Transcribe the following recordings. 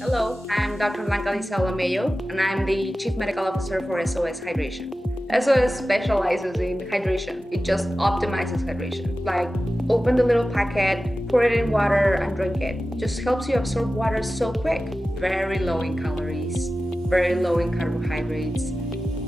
Hello, I'm Dr. Blanca Lizaola Mayo, and I'm the Chief Medical Officer for SOS Hydration. SOS specializes in hydration. It just optimizes hydration. Like, open the little packet, pour it in water, and drink it. Just helps you absorb water so quick. Very low in calories, very low in carbohydrates.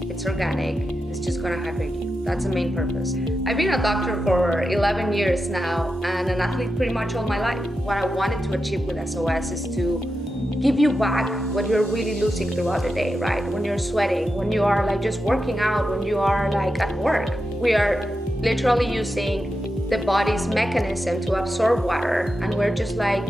It's organic. It's just gonna you. That's the main purpose. I've been a doctor for 11 years now and an athlete pretty much all my life. What I wanted to achieve with SOS is to give you back what you're really losing throughout the day, right? When you're sweating, when you are like just working out, when you are like at work. We are literally using the body's mechanism to absorb water and we're just like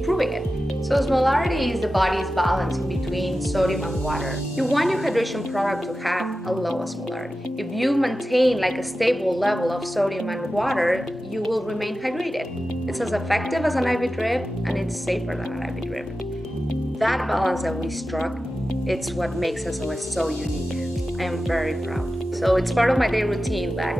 improving it. So osmolarity is the body's balance in between sodium and water. You want your hydration product to have a low osmolarity. If you maintain like a stable level of sodium and water, you will remain hydrated. It's as effective as an IV drip and it's safer than an IV drip. That balance that we struck, it's what makes SOS so unique. I am very proud. So it's part of my day routine. Like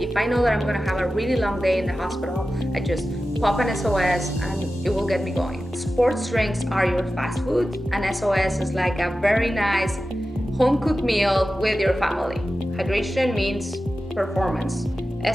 if I know that I'm gonna have a really long day in the hospital, I just pop an SOS and it will get me going. Sports drinks are your fast food and SOS is like a very nice home cooked meal with your family. Hydration means performance.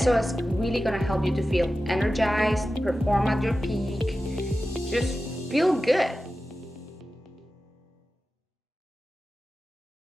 SOS really gonna help you to feel energized, perform at your peak, just feel good.